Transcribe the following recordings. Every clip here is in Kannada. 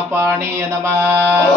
वीणापाणये नमः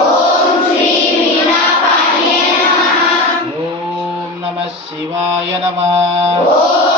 ॐ नमः शिवाय नमः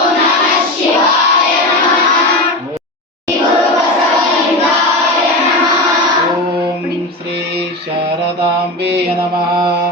शारदाम्बेय नमः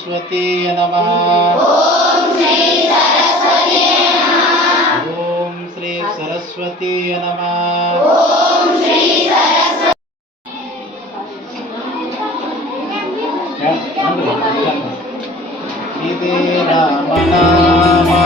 सरस्वती नमः ॐ श्री सरस्वती नमः इति रामनामा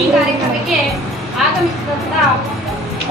ಈ ಕಾರ್ಯಕ್ರಮಕ್ಕೆ ಆಗಮಿಸಿದಂತ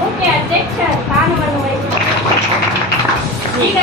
ಮುಖ್ಯ ಅಧ್ಯಕ್ಷ ಸ್ಥಾನವನ್ನು ವಹಿಸಿದ್ದಾರೆ. ಈಗ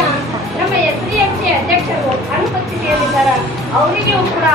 ನಮ್ಮ ಎಸ್ ಡಿ ಎಂ ಸಿ ಅಧ್ಯಕ್ಷರು ಅನುಪಸ್ಥಿತಿಯಲ್ಲಿದ್ದಾರೆ. ಅವರಿಗೂ ಕೂಡ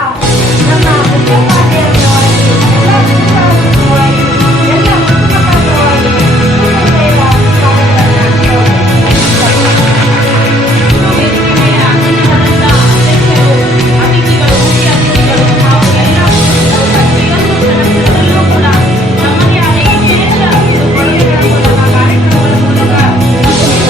ನಮ್ಮ ಮುಖ್ಯೋಪಾಧ್ಯಾಯ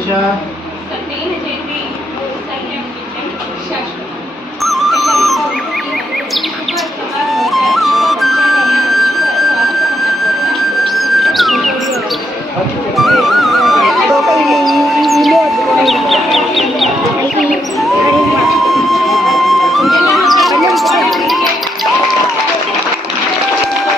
Alicia.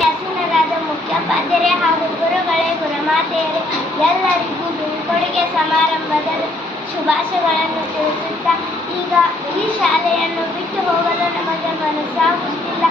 ಹೆಸರಿನರಾದ ಮುಖ್ಯೋಪಾಧ್ಯಾಯರೇ ಹಾಗೂ ಗುರುಗಳೇ, ಗುರುಮಾತೆಯರೇ, ಎಲ್ಲರಿಗೂ ಬೀಳ್ಕೊಡುಗೆ ಸಮಾರಂಭದ ಶುಭಾಶಯಗಳನ್ನು ತಿಳಿಸುತ್ತಾ, ಈಗ ಈ ಶಾಲೆಯನ್ನು ಬಿಟ್ಟು ಹೋಗಲು ನಮಗೆ ಮನಸ್ಸಾಗುತ್ತಿಲ್ಲ.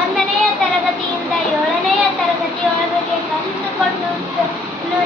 ಒಂದನೆಯ ತರಗತಿಯಿಂದ ಏಳನೆಯ ತರಗತಿಯೊಳಗೆ ಕಲಿತುಕೊಂಡು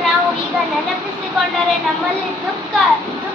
ನಾವು ಈಗ ನೆನಪಿಸಿಕೊಂಡರೆ ನಮ್ಮಲ್ಲಿ ದುಃಖ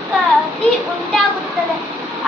ದುಃಖ ಅತಿ ಉಂಟಾಗುತ್ತದೆ.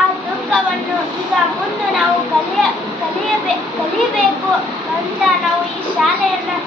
ಆ ದುಃಖವನ್ನು ಈಗ ಮುಂದೆ ನಾವು ಕಲಿಯ, ಕಲಿಯಬೇ, ಕಲಿಯಬೇಕು ಅಂತ ನಾವು ಈ ಶಾಲೆಯನ್ನು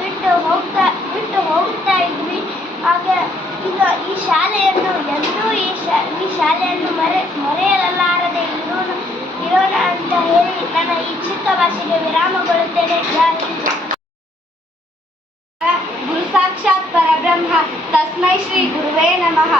ಬಿಟ್ಟು ಹೋಗ್ತಾ ಬಿಟ್ಟು ಹೋಗ್ತಾ ಇದ್ವಿ. ಆಗ ಈಗ ಈ ಶಾಲೆಯನ್ನು ಎಂದೂ ಈ ಶಾ, ಈ ಶಾಲೆಯನ್ನು ಮರೆ, ಮರೆಯಲಾರದೆ ಇರೋಣ ಇರೋಣ ಅಂತ ಹೇಳಿ ನನ್ನ ಈ ಚಿಕ್ಕ ಭಾಷೆಗೆ ವಿರಾಮಗೊಳ್ಳುತ್ತೇನೆ ಗುರು ಸಾಕ್ಷಾತ್ ಪರಬ್ರಹ್ಮ. ತಸ್ಮೈ ಶ್ರೀ ಗುರುವೇ ನಮಃ.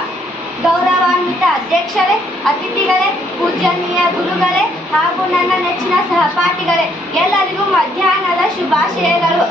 ಗೌರವಾನ್ವಿತ ಅಧ್ಯಕ್ಷರೇ, ಅತಿಥಿಗಳೇ ಪೂಜನೀಯ ಗುರುಗಳೇ ಹಾಗೂ ನನ್ನ ನೆಚ್ಚಿನ ಸಹಪಾಠಿಗಳೇ, ಎಲ್ಲರಿಗೂ ಮಧ್ಯಾಹ್ನದ ಶುಭಾಶಯಗಳು.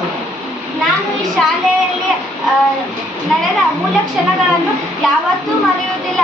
ನಾನು ಈ ಶಾಲೆಯಲ್ಲಿ ನಡೆದ ಅಮೂಲ್ಯ ಕ್ಷಣಗಳನ್ನು ಯಾವತ್ತೂ ಮರೆಯುವುದಿಲ್ಲ.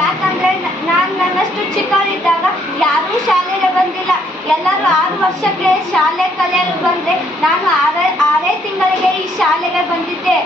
ಯಾಕಂದರೆ ನಾನು ನನ್ನಷ್ಟು ಚಿಕ್ಕವರಿದ್ದಾಗ ಯಾರೂ ಶಾಲೆಗೆ ಬಂದಿಲ್ಲ. ಎಲ್ಲರೂ ಆರು ವರ್ಷಕ್ಕೆ ಶಾಲೆ ಕಲಿಯಲು ಬಂದರೆ ನಾನು ಆರೇ ಆರೇ ತಿಂಗಳಿಗೆ ಈ ಶಾಲೆಗೆ ಬಂದಿದ್ದೆ.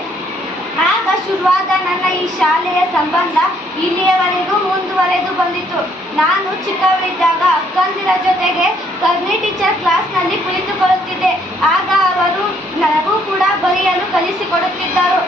ಆಗ ಶುರುವಾದ ನನ್ನ ಈ ಶಾಲೆಯ ಸಂಬಂಧ ಇಲ್ಲಿಯವರೆಗೂ ಮುಂದುವರೆದು ಬಂದಿತು. ನಾನು ಚಿಕ್ಕವಳಿದ್ದಾಗ ಅಕ್ಕಂದಿರ ಜೊತೆಗೆ ಕರ್ನಿ ಟೀಚರ್ ಕ್ಲಾಸ್ನಲ್ಲಿ ಕುಳಿತುಕೊಳ್ಳುತ್ತಿದ್ದೆ. ಆಗ ಅವರು ನನಗೂ ಕೂಡ ಬರೆಯಲು ಕಲಿಸಿಕೊಡುತ್ತಿದ್ದರು.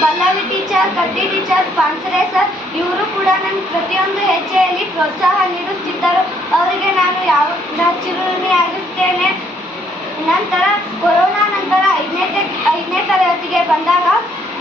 Pallavi teacher, Kaddi teacher, Pansare sir, ಇವರು ಕೂಡ ನನ್ನ ಪ್ರತಿಯೊಂದು ಹೆಜ್ಜೆಯಲ್ಲಿ ಪ್ರೋತ್ಸಾಹ ನೀಡುತ್ತಿದ್ದರು. ಅವರಿಗೆ ನಾನು ಯಾವ ಚಿರುಣಿಯಾಗಿರುತ್ತೇನೆ ನಂತರ ಕೊರೋನಾ ನಂತರ ಐದನೇ ಐದನೇ ತರಗತಿಗೆ ಬಂದಾಗ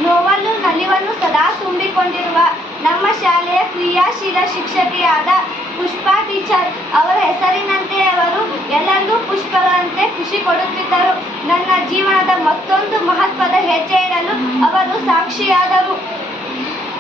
ನೋವನ್ನು ನಲಿವನ್ನು ಸದಾ ತುಂಬಿಕೊಂಡಿರುವ ನಮ್ಮ ಶಾಲೆಯ ಕ್ರಿಯಾಶೀಲ ಶಿಕ್ಷಕಿಯಾದ ಪುಷ್ಪಾ ಟೀಚರ್ ಅವರ ಹೆಸರಿನಂತೆ ಅವರು ಎಲ್ಲರಿಗೂ ಪುಷ್ಪಗಳಂತೆ ಖುಷಿ ಕೊಡುತ್ತಿದ್ದರು. ನನ್ನ ಜೀವನದ ಮತ್ತೊಂದು ಮಹತ್ವದ ಹೆಜ್ಜೆ ಇಡಲು ಅವರು ಸಾಕ್ಷಿಯಾದರು.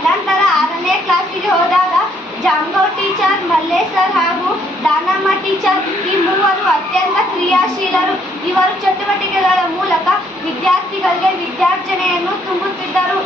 ನಂತರ ಆರನೇ ಕ್ಲಾಸಿಗೆ ಹೋದಾಗ ಜಾಂಗೋ ಟೀಚರ್ ಮಲ್ಲೇಶ್ವರ್ ಸರ್ ಹಾಗೂ ದಾನಮ್ಮ ಟೀಚರ್ ಈ ಮೂವರು ಅತ್ಯಂತ ಕ್ರಿಯಾಶೀಲರು. ಇವರು ಚಟುವಟಿಕೆಗಳ ಮೂಲಕ ವಿದ್ಯಾರ್ಥಿಗಳಿಗೆ ವಿದ್ಯಾರ್ಜನೆಯನ್ನು ತುಂಬುತ್ತಿದ್ದರು.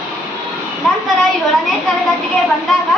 ನಂತರ ಏಳನೇ ತರಗತಿಗೆ ಬಂದಾಗ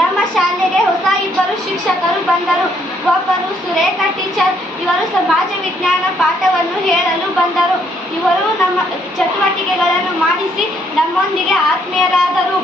ನಮ್ಮ ಶಾಲೆಗೆ ಹೊಸ ಇಬ್ಬರು ಶಿಕ್ಷಕರು ಬಂದರು. ಒಬ್ಬರು ಸುರೇಖಾ ಟೀಚರ್, ಇವರು ಸಮಾಜ ವಿಜ್ಞಾನ ಪಾಠವನ್ನು ಹೇಳಲು ಬಂದರು. ಇವರು ನಮ್ಮ ಚಟುವಟಿಕೆಗಳನ್ನು ಮಾಡಿಸಿ ನಮ್ಮೊಂದಿಗೆ ಆತ್ಮೀಯರಾದರು.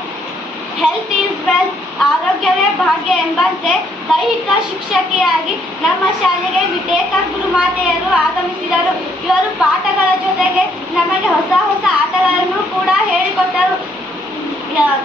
ಹೆಲ್ತ್ ಈಸ್ ವೆಲ್ತ್ ಆರೋಗ್ಯವೇ ಭಾಗ್ಯ ಎಂಬಂತೆ ದೈಹಿಕ ಶಿಕ್ಷಕಿಯಾಗಿ ನಮ್ಮ ಶಾಲೆಗೆ ವಿಟೇಕ ಗುರುಮಾತೆಯರು ಆಗಮಿಸಿದರು. ಇವರು ಪಾಠಗಳ ಜೊತೆಗೆ ನಮಗೆ ಹೊಸ ಹೊಸ ಆಟಗಳನ್ನು ಕೂಡ ಹೇಳಿಕೊಟ್ಟರು.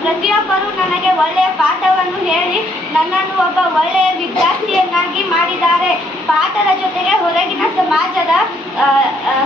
ಪ್ರತಿಯೊಬ್ಬರು ನನಗೆ ಒಳ್ಳೆಯ ಪಾಠವನ್ನು ಹೇಳಿ ನನ್ನನ್ನು ಒಬ್ಬ ಒಳ್ಳೆಯ ವಿದ್ಯಾರ್ಥಿಯನ್ನಾಗಿ ಮಾಡಿದ್ದಾರೆ. ಪಾಠದ ಜೊತೆಗೆ ಹೊರಗಿನ ಸಮಾಜದ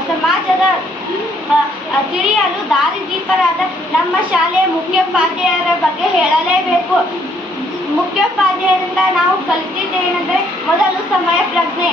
ಸಮಾಜದ ತಿಳಿಯಲು ದಾರಿದೀಪರಾದ ನಮ್ಮ ಶಾಲೆಯ ಮುಖ್ಯೋಪಾಧ್ಯಾಯರ ಬಗ್ಗೆ ಹೇಳಲೇಬೇಕು. ಮುಖ್ಯೋಪಾಧ್ಯಾಯರಿಂದ ನಾವು ಕಲಿತಿದ್ದೇನೆಂದರೆ ಮೊದಲು ಸಮಯ ಪ್ರಜ್ಞೆ,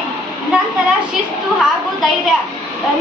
ನಂತರ ಶಿಸ್ತು ಹಾಗೂ ಧೈರ್ಯ.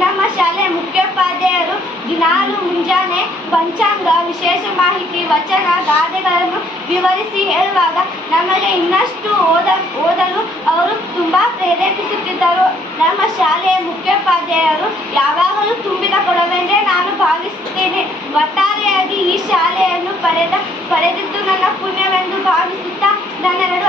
ನಮ್ಮ ಶಾಲೆ ಮುಖ್ಯೋಪಾಧ್ಯಾಯರು ದಿನಾಲು ಮುಂಜಾನೆ ಪಂಚಾಂಗ, ವಿಶೇಷ ಮಾಹಿತಿ, ವಚನ, ಗಾದೆಗಳನ್ನು ವಿವರಿಸಿ ಹೇಳುವಾಗ ನಮಗೆ ಇನ್ನಷ್ಟು ಓದ, ಓದಲು ಅವರು ತುಂಬ ಪ್ರೇರೇಪಿಸುತ್ತಿದ್ದರು. ನಮ್ಮ ಶಾಲೆಯ ಮುಖ್ಯೋಪಾಧ್ಯಾಯರು ಯಾವಾಗಲೂ ತುಂಬಿದ ಕೊಡವೆಂದೇ ನಾನು ಭಾವಿಸುತ್ತೇನೆ. ಒಟ್ಟಾರೆಯಾಗಿ ಈ ಶಾಲೆಯನ್ನು ಪಡೆದ, ಪಡೆದಿದ್ದು ನನ್ನ ಪುಣ್ಯವೆಂದು ಭಾವಿಸುತ್ತಾ ನನ್ನ ಎರಡು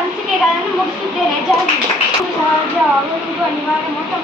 ಅನಿಸಿಕೆಗಳನ್ನು ಮುಗಿಸುತ್ತೇನೆ ಜಾಗಿ ಅನಿವಾರ್ಯ ಮೊಟ್ಟ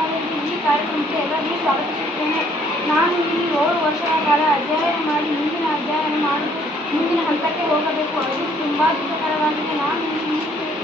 ಕಾರ್ಯಕ್ರಮಕ್ಕೆ ಎಲ್ಲರಿಗೂ ಸ್ವಾಗತಿಸುತ್ತೇನೆ ನಾನು ಇಲ್ಲಿ ಏಳು ವರ್ಷಗಳ ಕಾಲ ಅಧ್ಯಯನ ಮಾಡಿ ಮುಂದಿನ ಅಧ್ಯಯನ ಮಾಡಿ ಮುಂದಿನ ಹಂತಕ್ಕೆ ಹೋಗಬೇಕು ಅದು ತುಂಬ ದುಃಖಕರವಾಗಿದೆ ನಾನು ಇಲ್ಲಿ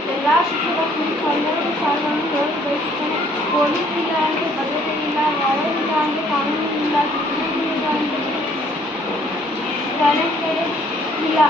ಎಲ್ಲ ಶಿಕ್ಷಕರ ಕುರಿತು ಹನ್ನೆರಡು ಸಾಲುಗಳನ್ನು ಹೇಳಲು ಬಯಸುತ್ತೇನೆ ಪೊಲೀಸ್ ಇಲ್ಲ ಅಂದರೆ ಭದ್ರತೆ ಇಲ್ಲ ನ್ಯಾಯ ಇಲ್ಲ ಅಂದರೆ ಕಾನೂನು ಇಲ್ಲ ಶಿಕ್ಷಣ ಇಲ್ಲ ಅಂದರೆ ವ್ಯಾಲೆಂಟೈನ್ ಇಲ್ಲ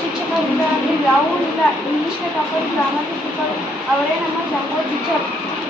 ಶಿಕ್ಷಕರಿಲ್ಲ ಅಂದರೆ ಯಾವುದೂ ಇಲ್ಲ ಇಂಗ್ಲೀಷ್ನ ಟಾಪರ್ ಗ್ರಾಮರ್ ಟೀಚರ್ ಅವರೇ ನಮ್ಮ ಜಂಗೋ ಟೀಚರ್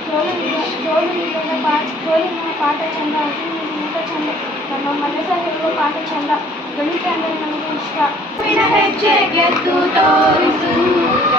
ಜೋಲುಳಿದ ಪಾಠ ಜೋಲಿನ ಪಾಠ ಚಂದ ಹಸುವಿನ ಊಟ ಚಂದ ನಮ್ಮ ಮನಸ್ಸ ಹೇಳುವ ಪಾಠ ಚಂದ ಗಣಿತ ಅಂದರೆ ನಮಗೆ ಇಷ್ಟ ಹೆಜ್ಜೆ ಗೆದ್ದು ತೋರಿಸು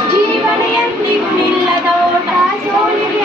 ಜೀವನ ಎಂದಿಗೂ ನಿಲ್ಲದೋಟ ಸೋಲಿಗೆ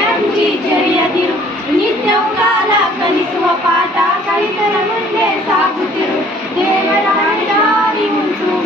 ಜರಿಯದಿರು ನಿತ್ಯವು ಕಾಲ ಕಲಿಸುವ ಪಾಠ ಕಲಿತರ ಮುಂದೆ ಸಾಗುತ್ತಿರು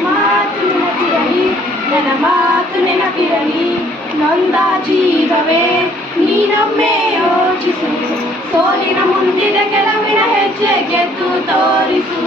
ಮಾತು ನೆನಪಿರಲಿ ನನ್ನ ಮಾತು ನೆನಪಿರಲಿ, ನೊಂದ ಜೀವವೇ. ನೀನೊಮ್ಮೆ ಯೋಚಿಸು ಸೋಲಿನ ಮುಂದಿನ ಕೆಲವಿನ ಹೆಜ್ಜೆ ಗೆದ್ದು ತೋರಿಸು.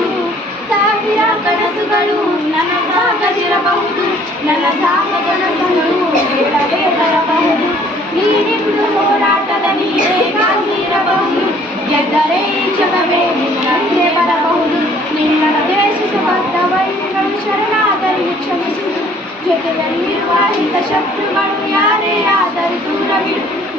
ಸಾವಿರ ಕನಸುಗಳು ನನ್ನ ಸಾಗದಿರಬಹುದು ನನ್ನ ಸಾಗ ಕನಸುಗಳು ಹೇಳದೆ ಬರಬಹುದು. ನೀನಿಂದು ಹೋರಾಟದ ನೀರೇ ಕಾದಿರಬಹುದು ಗೆದ್ದರೆ ಈ ಜಗವೇ ನಿನ್ನಂತೆ ಬರಬಹುದು. ನಿನ್ನನ್ನು ದ್ವೇಷಿಸಬದ್ದ ವೈದ್ಯಗಳು ಶರಣಾದರಿಗೆ ಕ್ಷಮಿಸುವುದು. ಜೊತೆಯಲ್ಲಿರುವ ಹಿತ ಶತ್ರುಗಳು ಯಾರೇ ಆದರೂ ದೂರವಿಡು.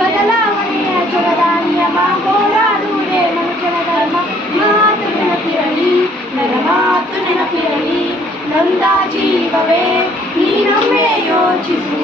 ಬದಲಾವಣೆಯ ಜಗದ ನಿಯಮ ಹೋರಾಡುವುದೇ ಮನುಷ್ಯನ ಧರ್ಮ ಮಾತು ನೆನಪಿರಲಿ ನನ್ನ ಮಾತು ನೆನಪಿರಲಿ ನೊಂದ ಜೀವವೇ ನೀನೊಮ್ಮೆ ಯೋಚಿಸು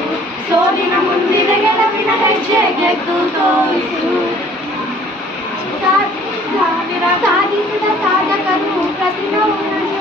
ಸೋಲಿನ ಮುಂದಿನ ಗೆಲುವಿನ ಹೆಜ್ಜೆ ಗೆದ್ದು ತೋರಿಸು ಸಾಧಿಸಿದ ಸಾಧಕರು ಪ್ರತಿನೊಬ್ಬರಲ್ಲಿ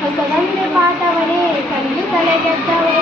ಹೊಸದೊಂದೇ ಪಾಠವನೇ ಕಂಡು ಗೆದ್ದವೇ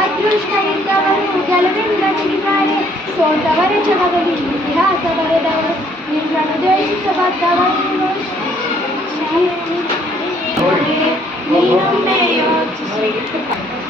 ಅದೃಷ್ಟ ಇದ್ದವರು ಗೆಲುವಿಂದ ನಿಂತಾರೆ ಸೋತವರ ಜಗದಲ್ಲಿ ಇತಿಹಾಸ ಬರೆದವರು, ನಿನ್ನನ್ನು ದ್ವೇಷಿಸಬದ್ದವರು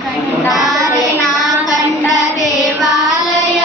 ಕಂಡಾರೆ ನಾ ಕಂಡ ದೇವಾಲಯ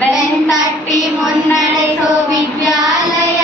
ಬೆಂತಟ್ಟಿ ಮುನ್ನಡೆಸೋ ವಿದ್ಯಾಲಯ,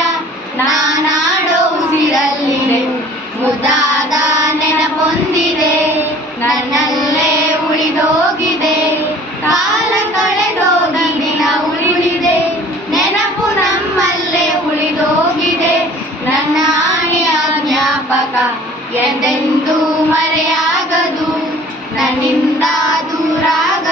ನಾನಾಡೋ ಉಸಿರಲ್ಲಿದೆ. ಮುದ್ದಾದ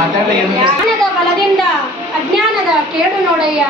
ಜ್ಞಾನದ ಬಲದಿಂದ ಅಜ್ಞಾನದ ಕೇಡು ನೋಡಯ್ಯ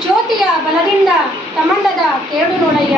ಜ್ಯೋತಿಯ ಬಲದಿಂದ ತಮಂಡದ ಕೇಡು ನೋಡಯ್ಯ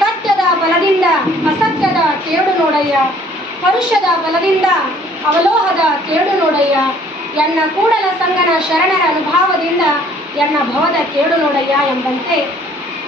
ಸತ್ಯದ ಬಲದಿಂದ ಅಸತ್ಯದ ಕೇಡು ನೋಡಯ್ಯ ಪರುಷದ ಬಲದಿಂದ ಅವಲೋಹದ ಕೇಡು ನೋಡಯ್ಯ ಎನ್ನ ಕೂಡಲ ಸಂಗನ ಶರಣರ ಅನುಭಾವದಿಂದ ಎನ್ನ ಭವದ ಕೇಡು ನೋಡಯ್ಯ ಎಂಬಂತೆ.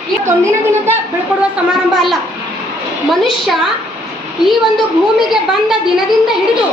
ಈ ತೊಂದಿನ ದಿನದ ಬೀಳ್ಕೊಡುವ ಸಮಾರಂಭ ಅಲ್ಲ. ಮನುಷ್ಯ ಈ ಒಂದು ಭೂಮಿಗೆ ಬಂದ ದಿನದಿಂದ ಹಿಡಿದು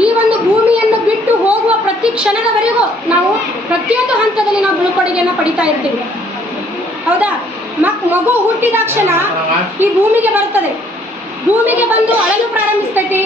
ಈ ಒಂದು ಭೂಮಿಯನ್ನು ಬಿಟ್ಟು ಹೋಗುವ ಪ್ರತಿ ಕ್ಷಣದವರೆಗೂ ನಾವು ಪ್ರತಿಯೊಂದು ಹಂತದಲ್ಲಿ ನಾವು ಬೀಳ್ಕೊಡುಗೆಯನ್ನು ಪಡಿತಾ ಇರ್ತೀವಿ. ಹೌದಾ? ಮಕ್ ಮಗು ಹುಟ್ಟಿದಾಕ್ಷಣ ಈ ಭೂಮಿಗೆ ಬರ್ತದೆ ಭೂಮಿಗೆ ಬಂದು ಅಳಲು ಪ್ರಾರಂಭಿಸ್ತೈತಿ.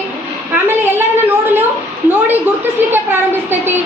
ಆಮೇಲೆ ಎಲ್ಲರನ್ನ ನೋಡಲು, ನೋಡಿ ಗುರುತಿಸ್ಲಿಕ್ಕೆ ಪ್ರಾರಂಭಿಸ್ತೈತಿ.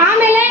ಆಮೇಲೆ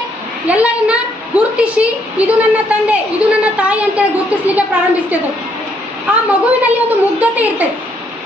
ಎಲ್ಲರನ್ನ ಗುರುತಿಸಿ, ಇದು ನನ್ನ ತಂದೆ, ಇದು ನನ್ನ ತಾಯಿ ಅಂತೇಳಿ ಗುರುತಿಸ್ಲಿಕ್ಕೆ ಪ್ರಾರಂಭಿಸ್ತದೆ. ಆ ಮಗುವಿನಲ್ಲಿ ಒಂದು ಮುಗ್ಧತೆ ಇರ್ತದೆ.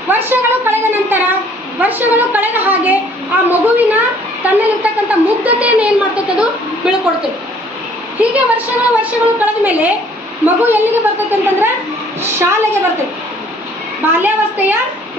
ವರ್ಷಗಳು ಕಳೆದ ನಂತರ, ವರ್ಷಗಳು ಕಳೆದ ಹಾಗೆ ಆ ಮಗುವಿನ ತನ್ನಲ್ಲಿರ್ತಕ್ಕಂಥ ಮುಗ್ಧತೆಯನ್ನು ಏನು ಮಾಡ್ತೈತೆ ಅದು ಬೀಳ್ಕೊಡ್ತದೆ ಹೀಗೆ ವರ್ಷಗಳ ವರ್ಷಗಳು ಕಳೆದ ಮೇಲೆ ಮಗು ಎಲ್ಲಿಗೆ ಬರ್ತೈತೆ ಅಂತಂದ್ರೆ ಶಾಲೆಗೆ ಬರ್ತೈತೆ. ಬಾಲ್ಯಾವಸ್ಥೆಯ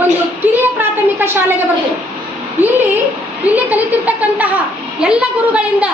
ಒಂದು ಕಿರಿಯ ಪ್ರಾಥಮಿಕ ಶಾಲೆಗೆ ಬರ್ತದೆ ಇಲ್ಲಿ ಇಲ್ಲಿ ಕಲಿತಿರ್ತಕ್ಕಂತಹ ಎಲ್ಲ ಗುರುಗಳಿಂದ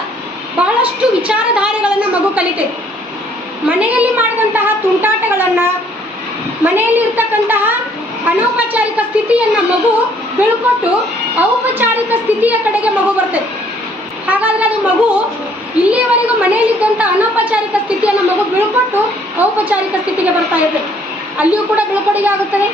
ಬಹಳಷ್ಟು ವಿಚಾರಧಾರೆಗಳನ್ನು ಮಗು ಕಲಿತೈತೆ. ಮನೆಯಲ್ಲಿ ಮಾಡಿದಂತಹ ತುಂಟಾಟಗಳನ್ನು, ಮನೆಯಲ್ಲಿ ಇರ್ತಕ್ಕಂತಹ ಅನೌಪಚಾರಿಕ ಸ್ಥಿತಿಯನ್ನ ಮಗು ಬೆಳ್ಕೊಟ್ಟು ಔಪಚಾರಿಕ ಸ್ಥಿತಿಯ ಕಡೆಗೆ ಮಗು ಬರ್ತದೆ. ಹಾಗಾದ್ರೆ ಅದು ಮಗು ಇಲ್ಲಿಯವರೆಗೂ ಮನೆಯಲ್ಲಿದ್ದಂಥ ಅನೌಪಚಾರಿಕ ಸ್ಥಿತಿಯನ್ನು ಮಗು ಬೀಳ್ಕೊಟ್ಟು ಔಪಚಾರಿಕ ಸ್ಥಿತಿಗೆ ಬರ್ತಾ ಇದೆ ಅಲ್ಲಿಯೂ ಕೂಡ ಬೀಳ್ಕೊಡುಗೆ ಆಗುತ್ತದೆ.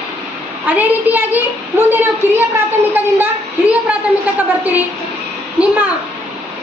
ಅದೇ ರೀತಿಯಾಗಿ ಮುಂದೆ ನಾವು ಕಿರಿಯ ಪ್ರಾಥಮಿಕದಿಂದ ಹಿರಿಯ ಪ್ರಾಥಮಿಕಕ್ಕೆ ಬರ್ತೀರಿ. ನಿಮ್ಮ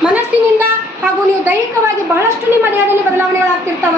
ಮನಸ್ಸಿನಿಂದ ಹಾಗೂ ನೀವು ದೈಹಿಕವಾಗಿ ಬಹಳಷ್ಟು ನಿಮ್ಮ ದೇಹದಲ್ಲಿ ಬದಲಾವಣೆಗಳಾಗ್ತಿರ್ತಾವ.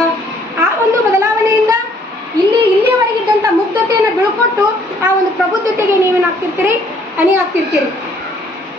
ಆ ಒಂದು ಬದಲಾವಣೆಯಿಂದ ಇಲ್ಲಿ ಇಲ್ಲಿಯವರೆಗಿದ್ದಂಥ ಮುಗ್ಧತೆಯನ್ನು ಬಿಳ್ಕೊಟ್ಟು ಆ ಒಂದು ಪ್ರಬುದ್ಧತೆಗೆ ನೀವೇನಾಗ್ತಿರ್ತೀರಿ ಆಗ್ತಿರ್ತೀರಿ?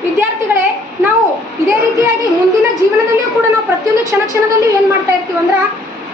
ವಿದ್ಯಾರ್ಥಿಗಳೇ, ನಾವು ಇದೇ ರೀತಿಯಾಗಿ ಮುಂದಿನ ಜೀವನದಲ್ಲಿಯೂ ಕೂಡ ನಾವು ಪ್ರತಿಯೊಂದು ಕ್ಷಣ ಕ್ಷಣದಲ್ಲಿ ಏನು ಮಾಡ್ತಾ ಇರ್ತೀವಿ ಅಂದ್ರೆ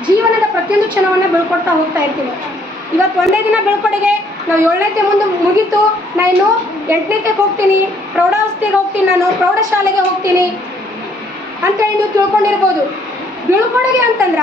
ಜೀವನದ ಪ್ರತಿಯೊಂದು ಕ್ಷಣವನ್ನು ಬೆಳ್ಕೊಡ್ತಾ ಹೋಗ್ತಾ ಇರ್ತೀವಿ. ಇವತ್ತು ಒಂದೇ ದಿನ ಬೆಳ್ಕೊಡೆಗೆ, ನಾವು ಏಳನೇತೆ ಮುಂದೆ ಮುಗೀತು ನಾನು ಇನ್ನು ಎಂಟನೇತೆಗೆ ಹೋಗ್ತೀನಿ, ಪ್ರೌಢಾವಸ್ಥೆಗೆ ಹೋಗ್ತೀನಿ, ನಾನು ಪ್ರೌಢಶಾಲೆಗೆ ಹೋಗ್ತೀನಿ ಅಂತೇಳಿ ನೀವು ತಿಳ್ಕೊಂಡಿರ್ಬೋದು. ಬೀಳ್ಕೊಡುಗೆ ಅಂತಂದ್ರ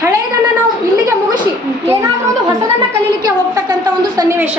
ಹಳೆಯದನ್ನ ನಾವು ಇಲ್ಲಿಗೆ ಮುಗಿಸಿ, ಏನಾದರೂ ಒಂದು ಹೊಸದನ್ನ ಕಲೀಲಿಕ್ಕೆ ಹೋಗ್ತಕ್ಕಂಥ ಒಂದು ಸನ್ನಿವೇಶ.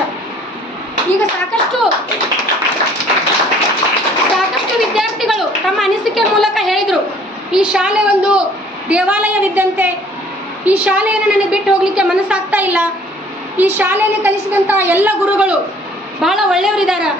ಈಗ ಸಾಕಷ್ಟು ಸಾಕಷ್ಟು ವಿದ್ಯಾರ್ಥಿಗಳು ತಮ್ಮ ಅನಿಸಿಕೆ ಮೂಲಕ ಹೇಳಿದರು, ಈ ಶಾಲೆ ಒಂದು ದೇವಾಲಯವಿದ್ದಂತೆ, ಈ ಶಾಲೆಯನ್ನು ನನಗೆ ಬಿಟ್ಟು ಹೋಗ್ಲಿಕ್ಕೆ ಮನಸ್ಸಾಗ್ತಾ ಇಲ್ಲ. ಈ ಶಾಲೆಯಲ್ಲಿ ಕಲಿಸಿದಂಥ ಎಲ್ಲ ಗುರುಗಳು ಬಹಳ ಒಳ್ಳೆಯವರಿದ್ದಾರೆ,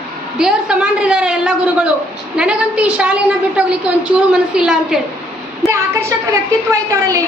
ದೇವರ ಸಮಾನರಿದ್ದಾರೆ ಎಲ್ಲ ಗುರುಗಳು. ನನಗಂತೂ ಈ ಶಾಲೆಯನ್ನು ಬಿಟ್ಟು ಹೋಗ್ಲಿಕ್ಕೆ ಒಂಚೂರು ಮನಸ್ಸಿಲ್ಲ ಅಂತೇಳಿ. ಅಂದ್ರೆ ಆಕರ್ಷಕ ವ್ಯಕ್ತಿತ್ವ ಐತೆ ಅವರಲ್ಲಿ.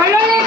ಒಳ್ಳೊಳ್ಳೆ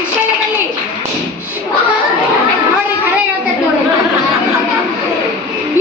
ವಿಷಯದಲ್ಲಿ. ನೋಡಿ, ಕರೆ ಹೇಳ್ತೈತೆ ನೋಡಿ.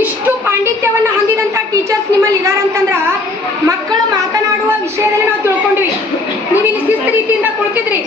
ಇಷ್ಟು ಪಾಂಡಿತ್ಯವನ್ನು ಹೊಂದಿದಂತ ಟೀಚರ್ಸ್ ನಿಮ್ಮಲ್ಲಿ ಇದಾರಂತಂದ್ರ ಮಕ್ಕಳು ಮಾತನಾಡುವ ವಿಷಯದಲ್ಲಿ ನಾವು ತಿಳ್ಕೊಂಡ್ವಿ. ನೀವಿಲ್ಲಿ ಶಿಸ್ತು ರೀತಿಯಿಂದ ಕುಳಿತಿದ್ರಿ.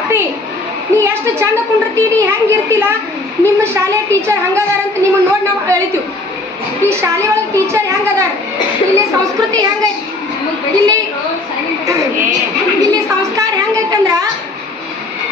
ಅಪ್ಪಿ, ನೀ ಎಷ್ಟು ಚಂದ ಕುಂಡಿರ್ತೀನಿ ಹೆಂಗೆ ಇರ್ತಿಲ್ಲ ನಿಮ್ಮ ಶಾಲೆ ಟೀಚರ್ ಹಂಗದಾರ ಅಂತ ನಿಮ್ಮನ್ನ ನೋಡಿ ನಾವು ಹೇಳಿದ್ವಿ. ಈ ಶಾಲೆ ಒಳಗೆ ಟೀಚರ್ ಹೆಂಗದಾರ ಇಲ್ಲಿ ಸಂಸ್ಕೃತಿ ಹೆಂಗೈತಿ ಇಲ್ಲಿ ಇಲ್ಲಿ ಸಂಸ್ಕಾರ ಹೆಂಗೈತಂದ್ರ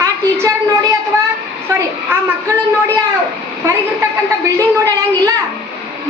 ಆ ಟೀಚರ್ ನೋಡಿ ಅಥವಾ ಸಾರಿ ಆ ಮಕ್ಕಳನ್ನ ನೋಡಿ ಆ ಹೊರಗಿರ್ತಕ್ಕಂಥ ಬಿಲ್ಡಿಂಗ್ ನೋಡಿ ಅಳಿಯಂಗಿಲ್ಲ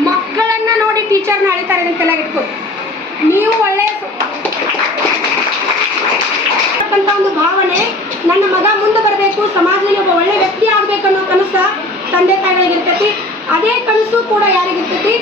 ಮಕ್ಕಳನ್ನ ನೋಡಿ ಟೀಚರ್ನ ಅಳಿತಾರೆ ಅಂತೆಲ್ಲ ಇಟ್ಕೊ ನೀವು ಒಳ್ಳೆಯ ಅಂತ ಒಂದು ಭಾವನೆ ನನ್ನ ಮಗ ಮುಂದೆ ಬರಬೇಕು, ಸಮಾಜದಲ್ಲಿ ಒಬ್ಬ ಒಳ್ಳೆ ವ್ಯಕ್ತಿ ಆಗ್ಬೇಕು ಅನ್ನೋ ಕನಸ ತಂದೆ ತಾಯಿಗಳಿಗಿರ್ತೈತಿ ಅದೇ ಕನಸು ಕೂಡ ಯಾರಿಗಿರ್ತೈತಿ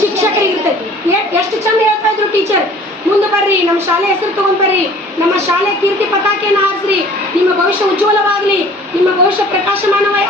ಶಿಕ್ಷಕರಿಗಿರ್ತೈತಿ ಎಷ್ಟು ಚಂದ ಹೇಳ್ತಾ ಇದ್ರು ಟೀಚರ್. ಮುಂದೆ ಬರ್ರಿ, ನಮ್ಮ ಶಾಲೆ ಹೆಸರು ತಗೊಂಡ್ ಬರ್ರಿ. ನಮ್ಮ ಶಾಲೆ ಕೀರ್ತಿ ಪತಾಕೆಯನ್ನು ಹಾರಿಸ್ರಿ. ನಿಮ್ಮ ಭವಿಷ್ಯ ಉಜ್ವಲವಾಗ್ಲಿ, ನಿಮ್ಮ ಭವಿಷ್ಯ ಪ್ರಕಾಶಮಾನಮಯ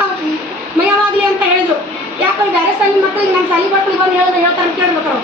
ಮಯವಾಗ್ಲಿ ಅಂತ ಹೇಳಿದ್ರು. ಯಾಕಂದ್ರೆ ಬೇರೆ ಶಾಲೆ ಮಕ್ಕಳಿಗೆ ನಮ್ಮ ಶಾಲೆ ಮಕ್ಕಳಿಗೆ ಬಂದು ಹೇಳಿದ್ರೆ ಹೇಳ್ತಾರೆ ಕೇಳ್ಬೇಕು.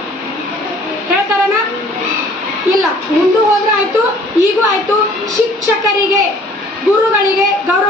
ಹೇಳ್ತಾರನ? ಇಲ್ಲ. ಮುಂದೆ ಹೋದ್ರೆ ಆಯ್ತು, ಈಗೂ ಆಯ್ತು. ಶಿಕ್ಷಕರಿಗೆ, ಗುರುಗಳಿಗೆ ಗೌರವ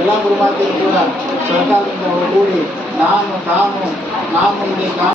ಎಲ್ಲ ಗುರುಮಾತೆಯರು ಕೂಡ ಸರ್ಕಾರದಿಂದ ಒಗ್ಗೂಡಿ ನಾನು ತಾನು ನಾ ಮುಂದೆ ನಾ